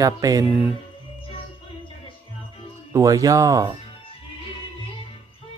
จะเป็น ตัวย่อ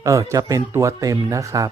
เออ จะเป็นตัวเต็มนะครับ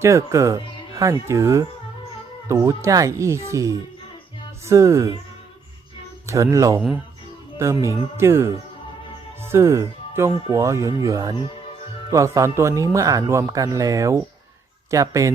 เจ้อเกิด汉จือตูจ่ายอี้ฉี่ซื่อเฉินหลงเตอหมิงจื้อซื่อจงกัวหยวนหยวนตัวอักษรตัวนี้เมื่ออ่านรวมกันแล้ว จะเป็น